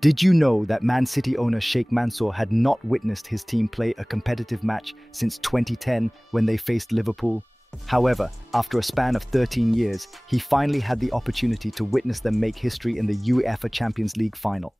Did you know that Man City owner Sheikh Mansour had not witnessed his team play a competitive match since 2010 when they faced Liverpool? However, after a span of 13 years, he finally had the opportunity to witness them make history in the UEFA Champions League final.